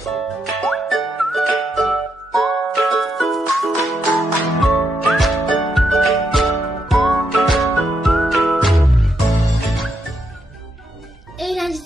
Eğlence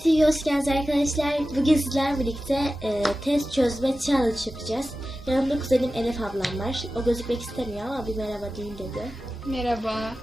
TV'ye hoş geldiniz arkadaşlar. Bugün sizlerle birlikte e, test çözme challenge yapacağız. Yanımda kuzenim Elif ablam var. O gözükmek istemiyor ama bir merhaba diyeyim dedi. Merhaba.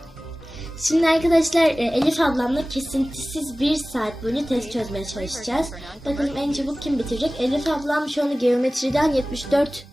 Şimdi arkadaşlar e, Elif ablamla kesintisiz bir saat boyunca test çözmeye çalışacağız. Bakalım en çabuk kim bitirecek? Elif ablam şu anda geometriden 74.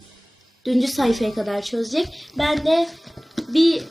Dördüncü sayfaya kadar çözecek. Ben de bir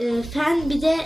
e, fen bir de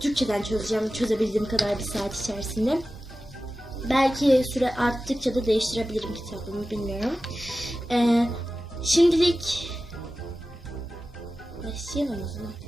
Türkçeden çözeceğim çözebildiğim kadar bir saat içerisinde. Belki süre arttıkça da değiştirebilirim kitabımı bilmiyorum. E, şimdilik başlayalım o zaman.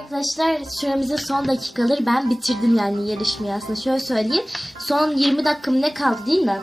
Arkadaşlar süremizin son dakikaları ben bitirdim yani yarışmayı aslında şöyle söyleyeyim. Son 20 dakikam ne kaldı değil mi?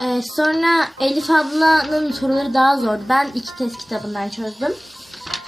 Ee, sonra Elif ablanın soruları daha zordu. Ben iki test kitabından çözdüm.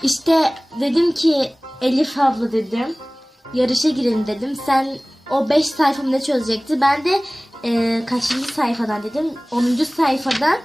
İşte dedim ki Elif abla dedim yarışa girelim dedim. Sen o 5 sayfamı ne çözecekti? Ben de e, kaçıncı sayfadan dedim. 10. sayfadan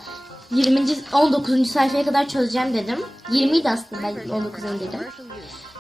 20. 19. sayfaya kadar çözeceğim dedim. 20 idi aslında ben 19. dedim.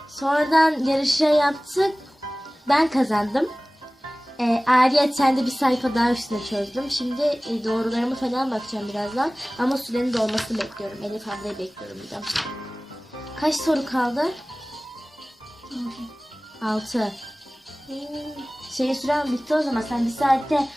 Sonradan yarışa yaptık. Ben kazandım. E, Ariyet sen de bir sayfa daha üstüne çözdüm. Şimdi e, doğrularımı falan bakacağım birazdan. Ama sürenin dolmasını bekliyorum. Elif ablayı bekliyorum bir de. Kaç soru kaldı? 6. Şey süren bitti o zaman. Sen bir saatte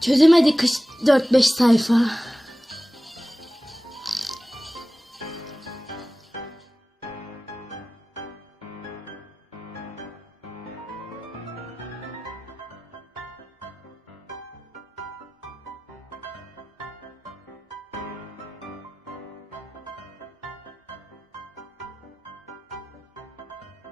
çözemedik 4-5 sayfa.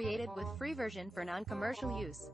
Created with free version for non-commercial use.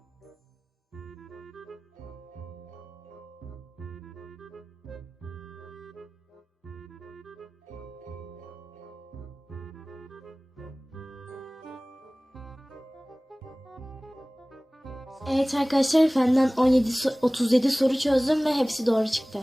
Evet arkadaşlar fenden 17 so- 37 soru çözdüm ve hepsi doğru çıktı.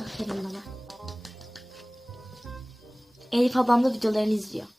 Aferin bana. Elif ablam da videolarını izliyor.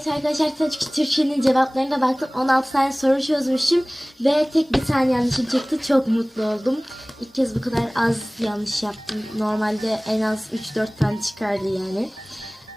Evet arkadaşlar Türk- Türkiye'nin cevaplarına baktım. 16 tane soru çözmüşüm ve tek bir tane yanlışım çıktı. Çok mutlu oldum. İlk kez bu kadar az yanlış yaptım. Normalde en az 3-4 tane çıkardı yani.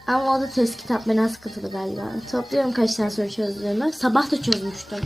Ama o da test kitaplarından sıkıntılı galiba. Topluyorum kaç tane soru çözdüğümü. Sabah da çözmüştüm.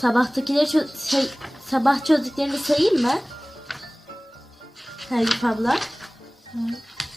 Sabahtakileri çö- şey, sabah çözdüklerini sayayım mı? Elif abla.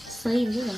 Sayayım değil mi?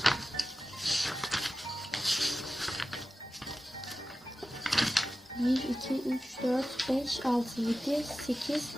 Bir, iki, üç, dört, beş, altı, yedi, sekiz,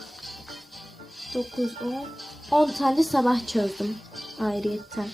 dokuz, on. On tane sabah çözdüm ayrıyetten.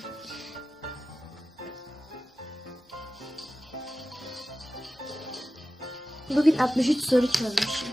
Bugün 63 soru çözmüşüm.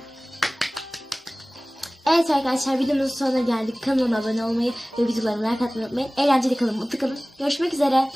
Evet arkadaşlar videomuzun sonuna geldik. Kanalıma abone olmayı ve videolarımı like atmayı unutmayın. Eğlenceli kalın, mutlu kalın. Görüşmek üzere.